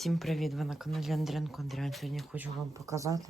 Всім привіт! Ви на каналі Андріанко Андріан. Сьогодні хочу вам показати,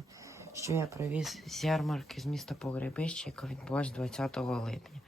що я привіз з ярмарки з міста Погребище, яка відбулась 20 липня.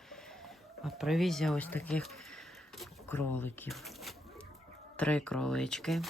А привіз я ось таких кроликів. Три кролички,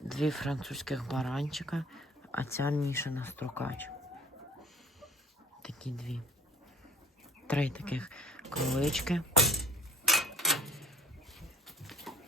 дві французьких баранчика, а ця мішана строкач. Такі дві. Три таких кролички.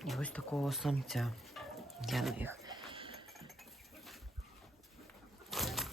І ось такого самця для них.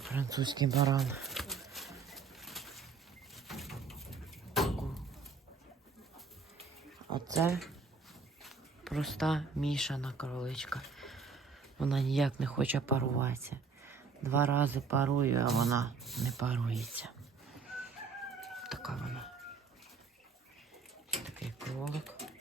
Французький баран. Таку. А це проста мішана кроличка. Вона ніяк не хоче паруватися. Два рази парую, а вона не парується. Така вона. Такий кролик.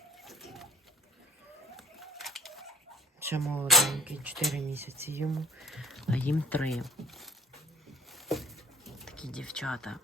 Ще молоденький, 4 місяці йому, а їм 3. Такі дівчата.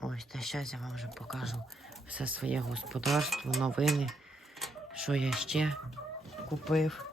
Ось, та зараз я вам вже покажу все своє господарство, новини, що я ще купив,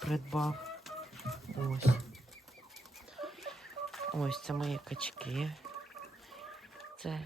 придбав. Ось. Ось це мої качки. Це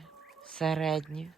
середні.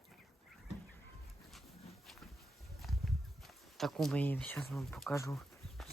Таку ми їм зараз вам покажу.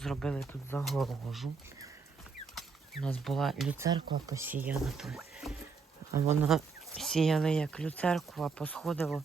Зробили тут загорожу. У нас була люцерква посіяна. А вона сіяли як люцерку, а посходило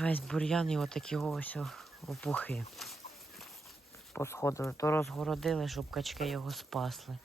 весь бур'ян і отакі ось опухи. Посходили, то розгородили, щоб качки його спасли.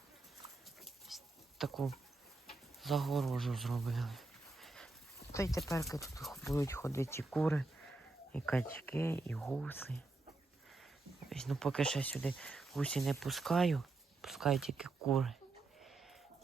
Таку загорожу зробили. Та й тепер тут будуть ходити кури. І качки, і гуси. Ось, ну поки що сюди гусі не пускаю, пускаю тільки кури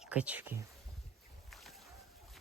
і качки.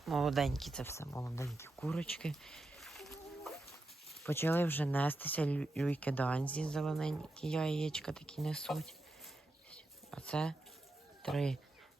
Молоденькі це все, молоденькі курочки. Почали вже нестися лю- люйки данзі зелененькі яєчка такі несуть. А це три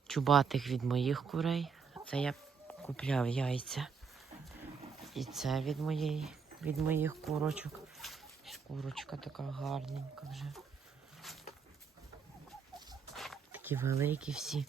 чубатих від моїх курей. Це я купляв яйця. І це від моєї від моїх курочок. Курочка така гарненька вже. Такі великі всі.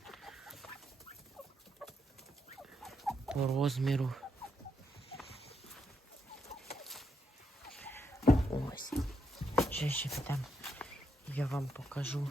По розміру. Ось. Ще ще підемо. Я вам покажу.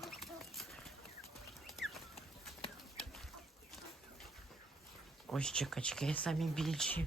Ось ще качки самі більші.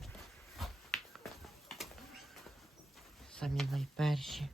Самі найперші.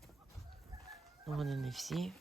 Ну, Вони не всі.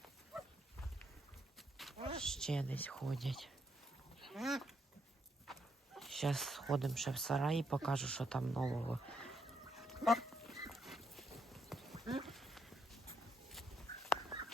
Ще десь ходять. Зараз сходимо ще в сарай і покажу, що там нового.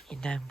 Ідемо.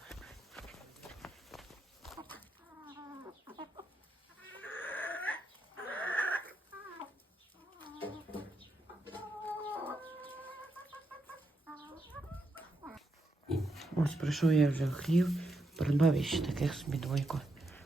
Ось прийшов я вже хлів, придбав ще таких собі двойко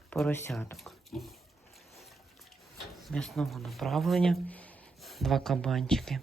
поросяток. М'ясного направлення, два кабанчики.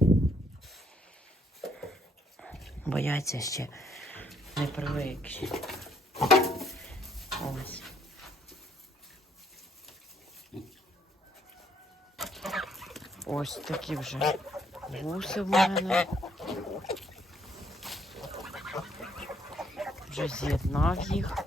Бояться ще не привикші. Ось. Ось такі вже гуси в мене. Вже з'єднав їх.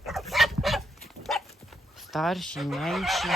Старші, менші.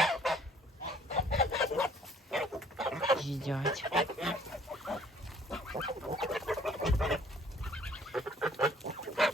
Їдять.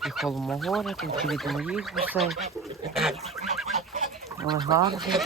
І холмогори, тут від моїх гусей. Легарди.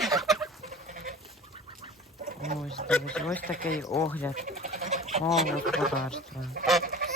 Ось, ось такий огляд мого господарства.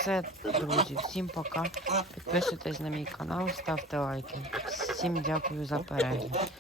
Все, друзі, всім пока. Підписуйтесь на мій канал, ставте лайки. Всім дякую за перегляд.